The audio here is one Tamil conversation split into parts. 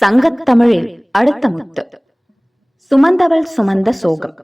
சங்கத்தமிழில் அடுத்த முத்து. சுமந்தவள் சுமந்த சோகம்.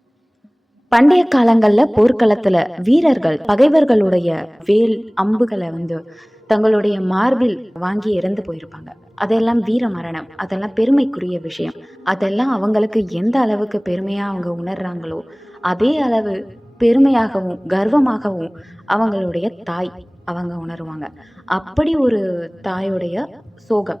பண்டைய காலங்கள்ல போர்க்களத்துல வீரர்கள் பகைவர்களுடைய வேல் அம்புகளை வந்து தங்களுடைய மார்பில் வாங்கி இறந்து போயிருப்பாங்க. அதெல்லாம் வீர மரணம். அதெல்லாம் பெருமைக்குரிய விஷயம். அதெல்லாம் அவங்களுக்கு எந்த அளவுக்கு பெருமையா அவங்க உணர்றாங்களோ அதே அளவு பெருமையாகவும் கர்வமாகவும் அவங்களுடைய தாய் அவங்க உணருவாங்க. அப்படி ஒரு தாயுடைய சோகம்.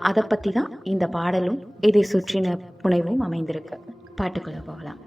அதை பற்றி தான் இந்த பாடலும் இதை சுற்றின புனைவும் அமைந்திருக்கு. பாட்டுக்குள்ள போகலாம்.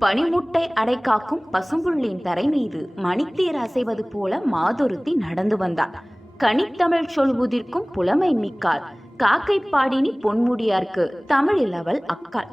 பனிமுட்டை அடைக்காக்கும் பசும்புள்ளின் தரை மீது மணித்தீர் அசைவது போல மாதுருத்தி நடந்து வந்தாள். கனித்தமிழ் சொல்வுதிர்க்கும் புலமை மிக்காள் காக்கை பாடினி பொன்முடியார்க்கு தமிழில் அவள் அக்காள்.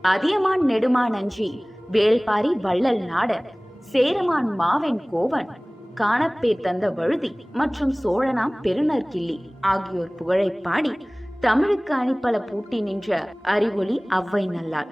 அதியமான் நெடுமான் அஞ்சி வேல்பாரி வள்ளல் நாட சேரமான் மாவென் கோவன் காணப்பேர் தந்த வழுதி மற்றும் சோழனாம் பெருநர்கிள்ளி ஆகியோர் புகழை பாடி தமிழுக்கு அணிப்பல பூட்டி நின்ற அறிவொளி அவ்வை நல்லாள்.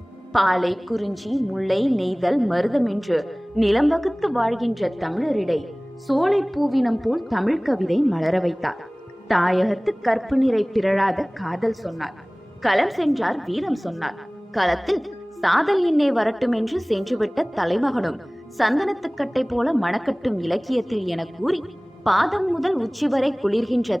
பாலை குறிஞ்சி முல்லை நெய்தல் மருதம் என்று நிலம் வகுத்து வாழ்கின்ற தமிழரிடை சோலை பூவினம் போல் தமிழ் கவிதை மலர வைத்தார் தாயகத்து கற்பு நிறை பிறழாத காதல் சொன்னார் களம் சென்றார் வீரம் சொன்னார் களத்தில் சாதல் இன்னே வரட்டும் என்று சென்றுவிட்ட தலைமகனும் சந்தனத்துக்கட்டை போல மணக்கட்டும் இலக்கியத்தில் என கூறி பாதம் முதல் உச்சி வரை குளிர்கின்ற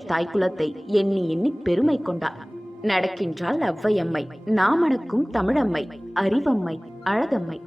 தாய்க்குலத்தை எண்ணி எண்ணி பெருமை கொண்டார் நடக்கின்றாள் அவ்வையம்மை நாமணக்கும் தமிழம்மை அறிவம்மை அழகம்மை.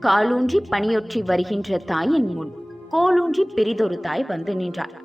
காலூன்றி பணியொற்றி வருகின்ற தாயின் முன் கோலூன்றி பெரிதொரு தாய் வந்து நின்றார்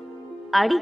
அடி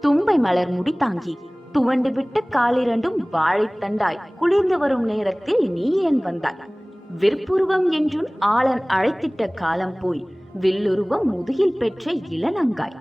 தும்பை மலர் முடி தாங்கி துவண்டு விட்டு காலிரண்டும் வாழைத்தண்டாய் குளிர்ந்து வரும் நேரத்தில் நீ ஏன் வந்தாய்? விற்புருவம் என்றும் ஆளன் அழைத்திட்ட காலம் போய் வில்லுருவம் முதுகில் பெற்ற இளநங்காய்.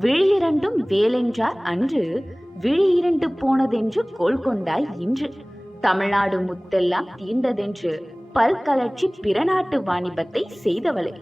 விழியிரண்டும் வேலென்றார் அன்று விழியிரண்டு போனதென்று கோல் கொண்டாய் இன்று. தமிழ்நாடு முத்தெல்லாம் தீண்டதென்று பல்கலர்ச்சி பிறநாட்டு வாணிபத்தை செய்தவளே.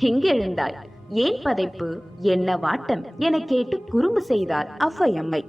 எங்கெழுந்தாய் ஏன் பதைப்பு? என்ன வாட்டம்? என கேட்டு குறும்பு செய்தார் அவ்வையம்மை.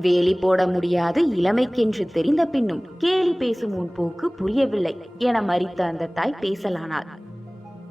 வேலி போட முடியாது இளமைக்கென்று தெரிந்த பின்னும் கேலி பேசும் உன் போக்கு புரியவில்லை என மறித்த அந்த தாய் பேசலானாள்.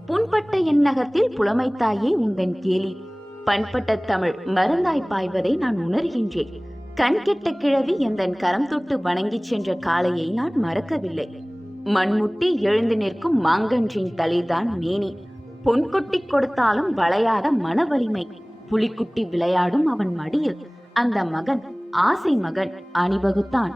புண்பட்ட எண்ணகத்தில் புலமை தாயே உந்தன் கேலி. பண்பட்ட தமிழ் மருந்தாய் பாய்வதை நான் உணர்கின்றேன். கண் கெட்ட கிழவி எந்தன் கரம் தொட்டு வணங்கிச் சென்ற காலையை நான் மறக்கவில்லை. மண்முட்டி எழுந்து நிற்கும் மாங்கன்றின் தலைதான் மேனி. பொன்கொட்டி கொடுத்தாலும் வளையாத மன வலிமை புலிக்குட்டி விளையாடும் அவன் மடியில். அந்த மகன் ஆசை மகன் அணிவகுத்தான்.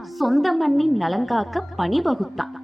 சொந்த மண்ணின் நலங்காக்க பணிவகுத்தான்.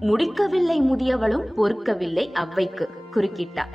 முடிக்கவில்லை முதியவளும் பொறுக்கவில்லை அவ்வைக்கு குறுக்கிட்டார்.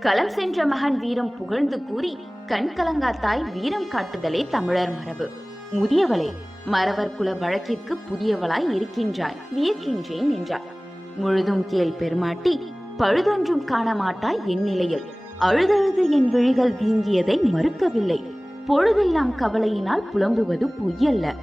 களம் சென்ற மகன் வீரம் புகழ்ந்து கூறி கண் கலங்காத்தாய் வீரம் காட்டுதலே தமிழர் மரபு. முதியவளே மறவர் குல வழக்கிற்கு புதியவளாய் இருக்கின்றாய் வியக்கின்றேன் என்றார். முழுதும் கேள் பெருமாட்டி பழுதொன்றும் காண மாட்டாய் என் நிலையில். அழுதழுது என் விழிகள் வீங்கியதை மறுக்கவில்லை. பொழுதெல்லாம் கவலையினால் புலம்புவது பொய்யல்ல.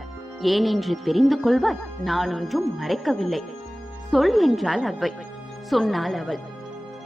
ஏனென்று தெரிந்து கொள்வாய் நான் ஒன்றும் மறைக்கவில்லை. சொல் என்றால் அவ்வை சொன்னாள் அவள்.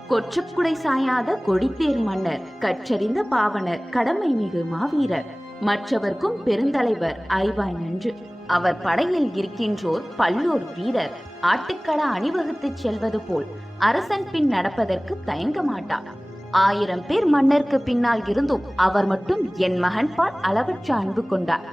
கொற்றக்குடை சாயாத கொடித்தேர் மன்னர் கற்றறிந்த பாவனர் கடமை மிகு மாவீரர். மற்றவர்க்கும் பெருந்தலைவர் அறிவாய் நன்று. அவர் படையில் இருக்கின்றோர் பல்லோர் வீரர். ஆட்டுக்கடா அணிவகுத்துச் செல்வது போல் அரசன் பின் நடப்பதற்கு தயங்க மாட்டான். ஆயிரம் பேர் மன்னருக்கு பின்னால் இருந்தும் அவர் மட்டும் என் மகன் பால் அளவற்ற அன்பு கொண்டார்.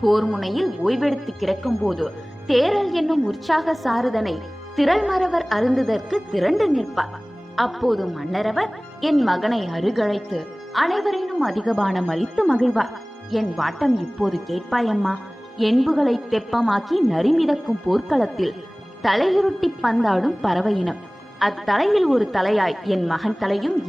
போர் முனையில் ஓய்வெடுத்து கிடக்கும் போது தேரல் என்னும் உற்சாக சாருதனை திரள் மறவர் அருந்துதற்கு திரண்டு நிற்பார். அப்போது மன்னரவர் என் மகனை அருகழைத்து அனைவரினும் அதிகபானம் அளித்து மகிழ்வார். என் வாட்டம் இப்போது கேட்பாயம்மா. என்புகளை தெப்பமாக்கி நரிமிதக்கும் போர்க்களத்தில் தலையுருட்டி பந்தாடும் பறவையினம். அத்தலையில் ஒரு தலையாய் என் மகன் தலையும்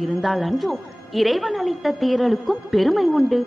இருந்தால் அன்றோ இறைவன் அளித்த தேரலுக்கும் பெருமை உண்டு.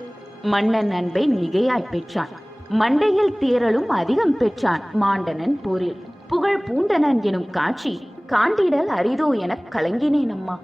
மன்னன் அன்பை மிகையாய் பெற்றான். மண்டையில் தேரலும் அதிகம் பெற்றான் மாண்டனன் போரில். புகழ் பூண்டனன் எனும் காட்சி காண்டிடல் அரிதோ எனக் கலங்கினேன் அம்மா.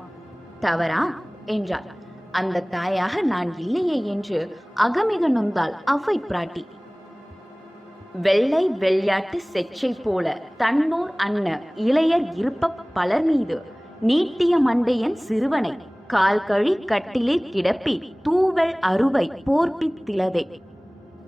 தவறா? என்றார் அந்த தாயாக நான் இல்லையே என்று அகமிக நொந்தாள் அவ்வை பிராட்டி. வெள்ளை வெள்ளாட்டு செச்சை போல தன்னோர் அன்ன இளையர் இருப்ப பலர் மீது. நீட்டிய மண்டையன் சிறுவனை கால் கழி கட்டிலே கிடப்பி தூவல் அறுவை போர்ப்பித்திலதே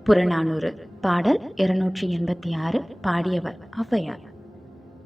புறநானூறு. பாடல் இருநூற்றி எண்பத்தி ஆறு. பாடியவர் ஔவையார்.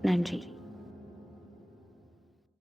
நன்றி.